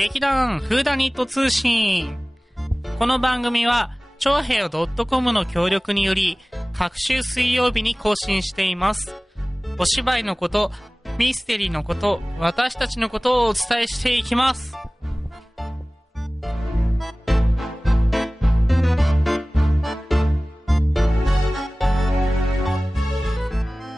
劇団フーダニット通信。この番組は、長平洋 .com の協力により、各週水曜日に更新しています。お芝居のこと、ミステリーのこと、私たちのことをお伝えしていきます。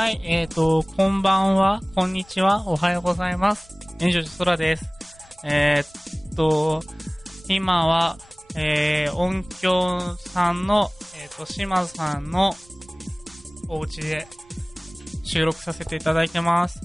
はい、えーと、こんばんは、こんにちは、おはようございます。炎上寺空です。えーっと、今は、えー、音響さんの、えーっと、島津さんのお家で収録させていただいてます。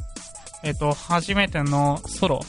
えーっと、初めてのソロ、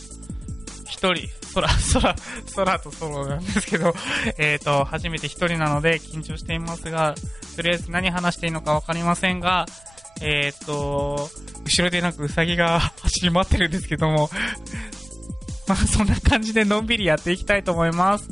一人、空、空、空とソロなんですけど、えーっと、初めて一人なので緊張していますが、とりあえず何話していいのかわかりませんが、えーっと、後ろでなんかウサギが 走り回ってるんですけども、まあそんな感じでのんびりやっていきたいと思います。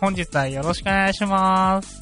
本日はよろしくお願いします。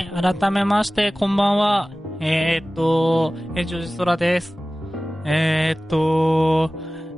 い、改めまして、こんばんは。えー、っと、え、ジョージソラです。えー、っと、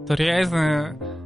とりあえず、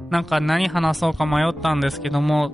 なんか何話そうか迷ったんですけども、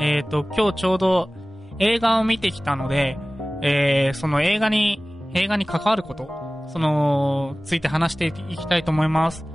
えー、っと、今日ちょうど映画を見てきたので、えー、その映画に、映画に関わること、その、ついて話していきたいと思います。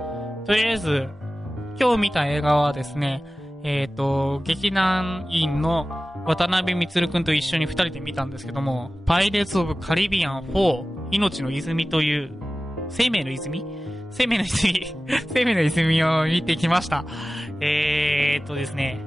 とりあえず、今日見た映画はですね、えっ、と、劇団員の渡辺光くんと一緒に二人で見たんですけども、パイレーツ・オブ・カリビアン4、命の泉という、生命の泉？生命の泉、生命の泉を見てきました。えーっとですね、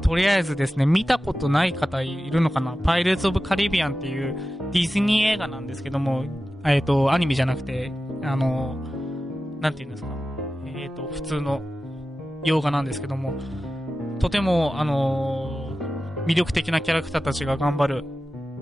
とりあえずですね、見たことない方いるのかな？パイレーツ・オブ・カリビアンっていうディズニー映画なんですけども、えーと、アニメじゃなくて、あの、なんて言うんですか？えーっと、普通の洋画なんですけども、とても、あのー魅力的なキャラクターたちが頑張る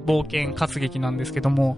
冒険活劇なんですけども、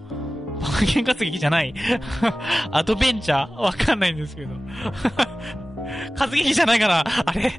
冒険活劇じゃない アドベンチャーわかんないんですけど。活劇じゃないから、あれ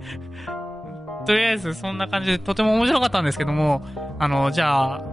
とりあえずそんな感じでとても面白かったんですけども、あの、じゃあ、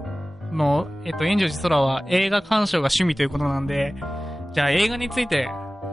の、えっと、炎上寺空は映画鑑賞が趣味ということなんで、じゃあ映画について、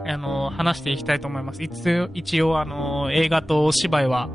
あの、話していきたいと思います。一応、一応あの、映画とお芝居は、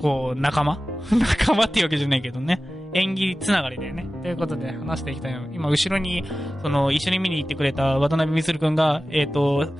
こう、仲間？仲間っていうわけじゃないけどね。演技つながりだよね。ということで話していきたいの。今、後ろに、その、一緒に見に行ってくれた渡辺光くんが、えっ、と、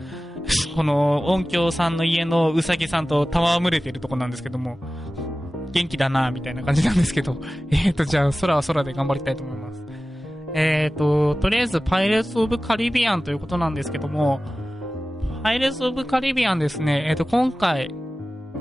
この音響さんの家のうさぎさんと戯れてるとこなんですけども、元気だなみたいな感じなんですけど、えっ、と、じゃあ、空は空で頑張りたいと思います。えっ、と、とりあえず、パイレーツ・オブ・カリビアンということなんですけども、パイレーツ・オブ・カリビアンですね、えっ、と、今回、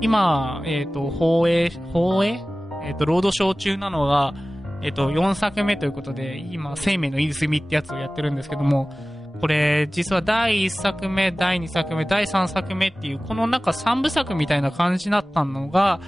今、えっ、と、放映、放映？えっ、と、ロードショー中なのが、えっ、と、4作目ということで、今、生命の泉ってやつをやってるんですけども、これ、実は第1作目、第2作目、第3作目っていう、この中3部作みたいな感じだったのが、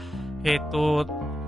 えっ、と、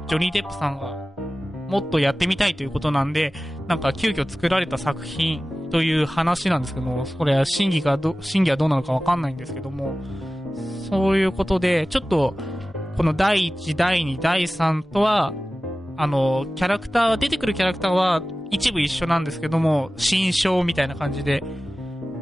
ジョニー・デップさんが、もっとやってみたいということなんで、なんか急遽作られた作品という話なんですけども、それは真偽がど、真偽はどうなのかわかんないんですけども、そういうことで、ちょっと、この第1、第2、第3とは、あの、キャラクター、出てくるキャラクターは一部一緒なんですけども、新章みたいな感じで、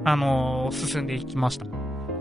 あの、進んでいきました。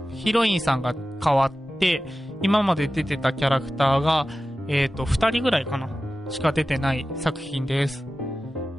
ヒロインさんが変わって、今まで出てたキャラクターが、えっ、と、二人ぐらいかなしか出てない作品です。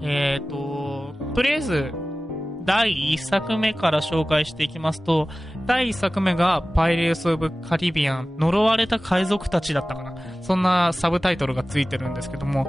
えっ、と、とりあえず、第1作目から紹介していきますと、第1作目がパイレーツ・オブ・カリビアン、呪われた海賊たちだったかな。そんなサブタイトルがついてるんですけども、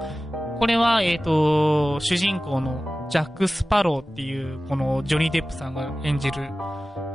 これは、えっ、と、主人公のジャック・スパローっていう、このジョニー・デップさんが演じる、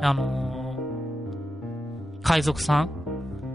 あのー海賊さん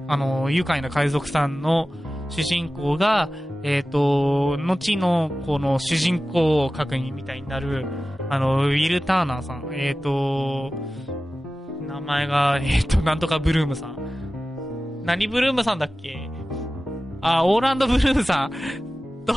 あのー愉快な海賊さんの主人公が、えっ、と、後の、この主人公を確認みたいになる、あの、ウィル・ターナーさん、えっ、と、名前が、えっ、と、なんとかブルームさん。何ブルームさんだっけ？あ、オーランド・ブルームさん。と、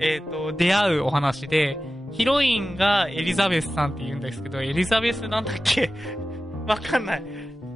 えっ、と、出会うお話で、ヒロインがエリザベスさんって言うんですけど、エリザベスなんだっけ？わかんない。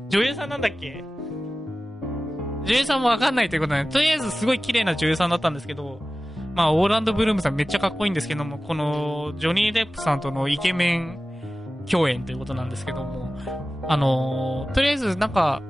女優さんなんだっけ？女優さんもわかんないということで、とりあえずすごい綺麗な女優さんだったんですけど、まあ、オーランド・ブルームさんめっちゃかっこいいんですけども、この、ジョニー・デップさんとのイケメン共演ということなんですけども、あのー、とりあえずなんか、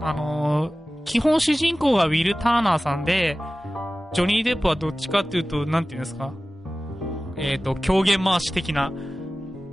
あのー、基本主人公がウィル・ターナーさんで、ジョニー・デップはどっちかっていうと、なんていうんですか？えっ、ー、と、狂言回し的な、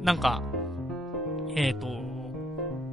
なんか、えっ、と、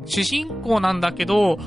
主人公なんだけど、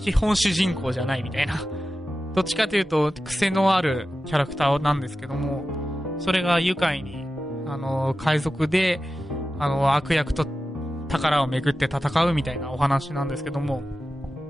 基本主人公じゃないみたいな。どっちかというと、癖のあるキャラクターなんですけども、それが愉快に、あの、海賊で、あの、悪役と宝をめぐって戦うみたいなお話なんですけども、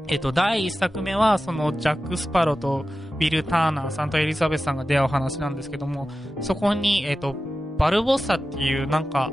えっと、第一作目は、その、ジャック・スパロと、ウィル・ターナーさんとエリザベスさんが出会う話なんですけども、そこに、えっと、バルボッサっていう、なんか、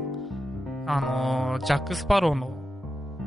あの、ジャック・スパロの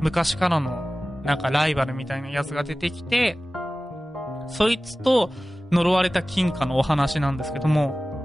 昔からの、なんかライバルみたいなやつが出てきて、そいつと呪われた金貨のお話なんですけども、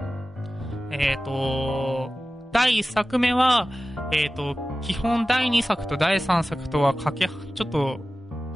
えっ、ー、と、第1作目は、えっ、ー、と、基本第2作と第3作とはかけ、ちょっと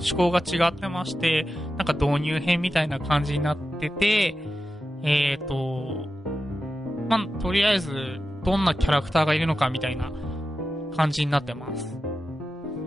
趣向が違ってまして、なんか導入編みたいな感じになってて、えっ、ー、と、まあ、とりあえず、どんなキャラクターがいるのかみたいな感じになってます。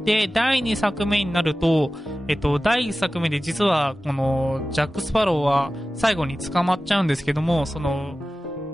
で、第2作目になると、えっと、第1作目で実は、この、ジャック・スパローは最後に捕まっちゃうんですけども、その、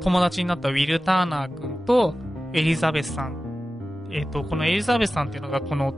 友達になったウィル・ターナー君とエリザベスさん。えっと、このエリザベスさんっていうのが、この、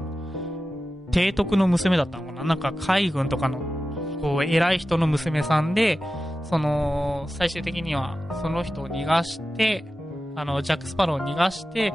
提督の娘だったのかな？なんか海軍とかの、こう、偉い人の娘さんで、その、最終的には、その人を逃がして、あの、ジャック・スパローを逃がして、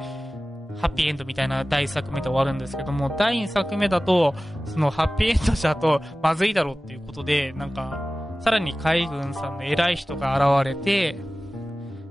ハッピーエンドみたいな第1作目で終わるんですけども、第2作目だと、そのハッピーエンドじゃとまずいだろうっていうことで、なんか、さらに海軍さんの偉い人が現れて、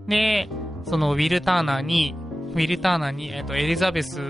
で、そのウィル・ターナーに、ウィル・ターナーに、えっ、と、エリザベス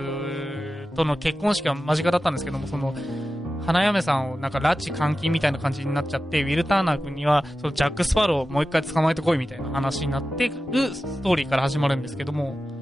との結婚式は間近だったんですけども、その、花嫁さんをなんか拉致監禁みたいな感じになっちゃって、ウィル・ターナー君には、そのジャック・スパローをもう一回捕まえてこいみたいな話になってるストーリーから始まるんですけども、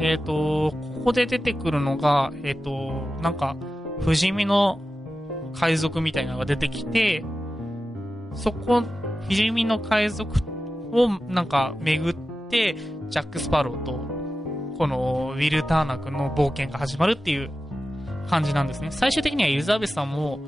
えっ、ー、と、ここで出てくるのが、えっ、ー、と、なんか、不死身の海賊みたいなのが出てきて、そこ、不死身の海賊をなんか巡って、ジャック・スパローと、このウィル・ターナー君の冒険が始まるっていう感じなんですね。最終的にはエリザベスさんも、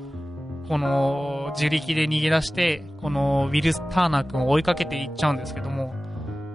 この自力で逃げ出して、このウィル・ターナー君を追いかけていっちゃうんですけども、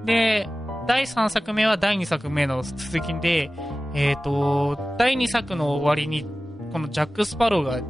で、第3作目は第2作目の続きで、えっ、ー、と、第2作の終わりに、このジャック・スパローが、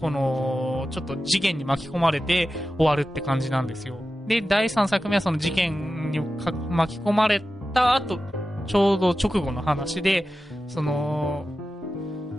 この、ちょっと事件に巻き込まれて終わるって感じなんですよ。で、第3作目はその事件に巻き込まれた後、ちょうど直後の話で、その、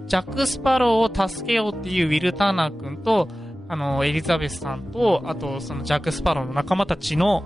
ジャック・スパローを助けようっていうウィル・ターナー君と、あの、エリザベスさんと、あと、そのジャック・スパローの仲間たちの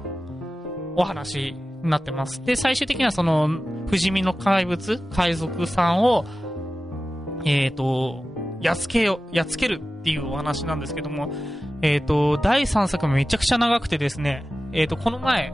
お話なってます。で、最終的にはその、不死身の怪物、海賊さんを、えっ、ー、と、やっつけよ、やっつけるっていうお話なんですけども、えっ、ー、と、第3作めちゃくちゃ長くてですね、えっ、ー、と、この前、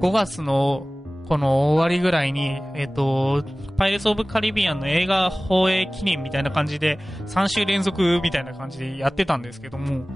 5月のこの終わりぐらいに、えっ、と、パイレーツ・オブ・カリビアンの映画放映記念みたいな感じで、3週連続みたいな感じでやってたんですけども、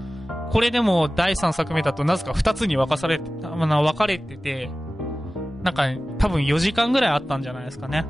これでも第3作目だとなぜか2つに分かされて、分かれてて、なんか、多分4時間ぐらいあったんじゃないですかね。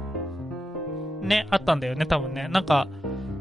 ね、あったんだよね、多分ね。なんか、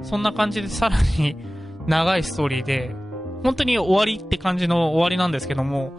そんな感じでさらに 長いストーリーで、本当に終わりって感じの終わりなんですけども、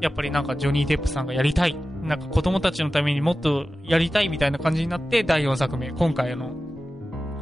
やっぱりなんかジョニー・デップさんがやりたいなんか子供たちのためにもっとやりたいみたいな感じになって、第4作目、今回の、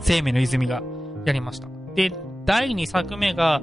生命の泉がやりました。で、第2作目が、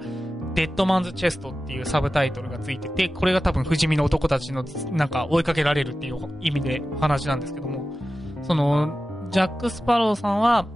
デッドマンズ・チェストっていうサブタイトルがついてて、これが多分不死身の男たちのなんか追いかけられるっていう意味でお話なんですけども、その、ジャック・スパローさんは、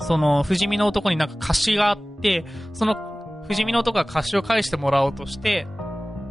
その、不死身の男になんか貸しがあって、その、不死身の男が貸しを返してもらおうとして、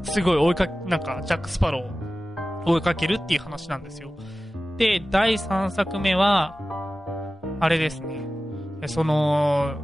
すごい追いか、なんか、ジャック・スパローを追いかけるっていう話なんですよ。で、第3作目は、あれですね。その、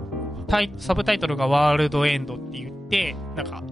タイサブタイトルがワールドエンドって言って、なんか、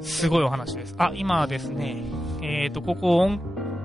すごいお話です。あ、今ですね、えっ、ー、と、ここ音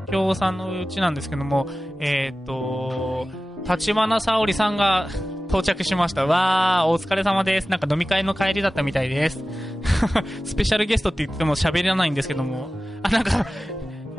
響さんのうちなんですけども、えっ、ー、と、立花沙織さんが 到着しました。わー、お疲れ様です。なんか飲み会の帰りだったみたいです。スペシャルゲストって言っても喋らないんですけども、あ、なんか、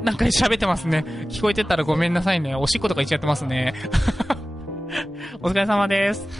なんか喋ってますね。聞こえてたらごめんなさいね。おしっことか言っちゃってますね。お疲れ様です。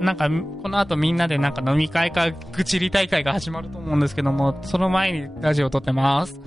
なんか、この後みんなでなんか飲み会か愚痴り大会が始まると思うんですけども、その前にラジオを撮ってます。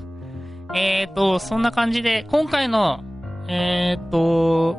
えーと、そんな感じで、今回の、えーと、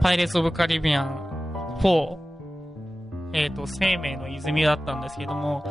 パイレーツ・オブ・カリビアン4、えーと、生命の泉だったんですけども、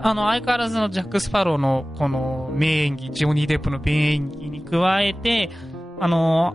あの、相変わらずのジャック・スパローのこの名演技、ジョニー・デップの名演技に加えて、あの、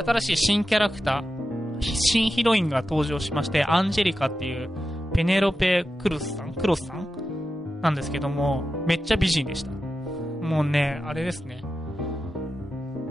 新しい新キャラクター、新ヒロインが登場しまして、アンジェリカっていうペネロペ・クルスさん、クロスさん？なんですけども、めっちゃ美人でした。もうね、あれですね。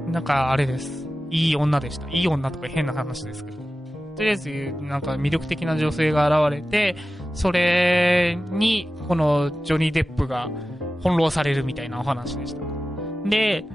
なんかあれです。いい女でした。いい女とか変な話ですけど。とりあえず、なんか魅力的な女性が現れて、それに、このジョニー・デップが翻弄されるみたいなお話でした。で、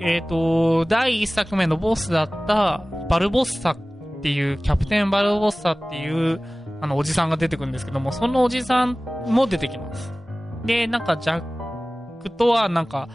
えっ、ー、と、第1作目のボスだったバルボッサっていう、キャプテンバルボッサっていう、あの、おじさんが出てくるんですけども、そのおじさんも出てきます。で、なんか、ジャックとは、なんか、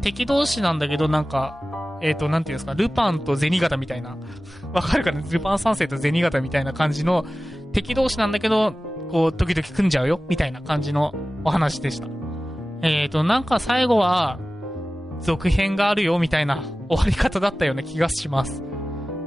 敵同士なんだけど、なんか、えっ、ー、と、なんていうんですか、ルパンと銭形みたいな、わかるかな？ルパン三世と銭形みたいな感じの、敵同士なんだけど、こう、時々組んじゃうよ、みたいな感じのお話でした。えっ、ー、と、なんか最後は、続編があるよ、みたいな終わり方だったような気がします。う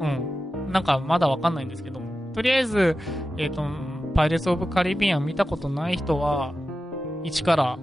ん。なんかまだわかんないんですけどとりあえず、えっ、ー、と、パイレーツ・オブ・カリビアン見たことない人は、一から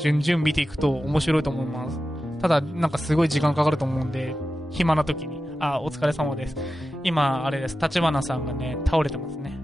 順々見ていくと面白いと思います。ただ、なんかすごい時間かかると思うんで、暇な時に。あ、お疲れ様です。今、あれです。立花さんがね、倒れてますね。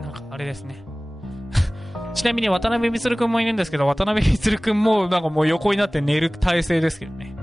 なんか、あれですね。ちなみに渡辺光くんもいるんですけど、渡辺光くんもなんかもう横になって寝る体勢ですけどね。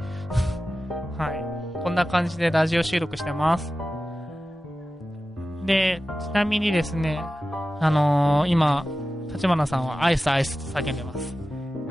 はい。こんな感じでラジオ収録してます。で、ちなみにですね、あのー、今、立花さんはアイスアイスと叫んでます。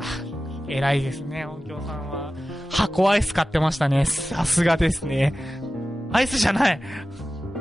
偉いですね、音響さんは。箱アイス買ってましたね。さすがですね。アイスじゃない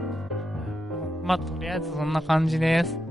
まあ、とりあえずそんな感じです。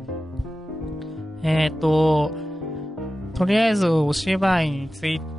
えっ、ー、と、とりあえずお芝居について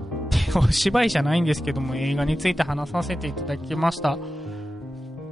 お芝居じゃないんですけども、映画について話させていただきました。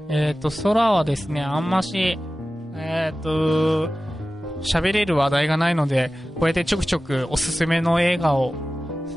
えっ、ー、と、空はですね、あんまし、えっ、ー、と、喋れる話題がないので、こうやってちょくちょくおすすめの映画を、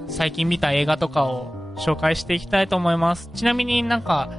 最近見た映画とかを紹介していきたいと思います。ちなみになんか、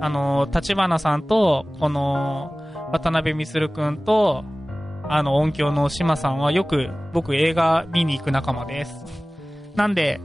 あの、立花さんと、この、渡辺満くんと、あの、音響の島さんはよく僕映画見に行く仲間です。なんで、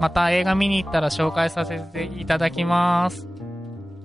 また映画見に行ったら紹介させていただきます。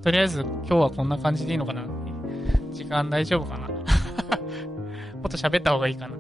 とりあえず今日はこんな感じでいいのかな時間大丈夫かな もっと喋った方がいいかな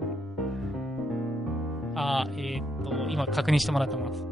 あえー、っと、今確認してもらってます。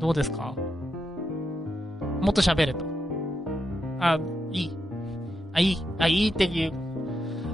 どうですか？もっと喋れと。あ、いい。あ、いい。あ、いいっていう。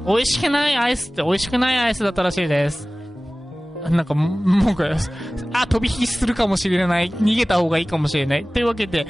美味しくないアイスって美味しくないアイスだったらしいです。なんか、もう、あ、飛び火するかもしれない。逃げた方がいいかもしれない。というわけで、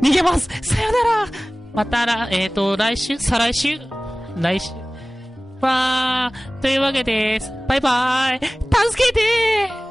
逃げますさよならまたら、えっ、ー、と、来週？再来週？来週？わーというわけです。バイバーイ助けて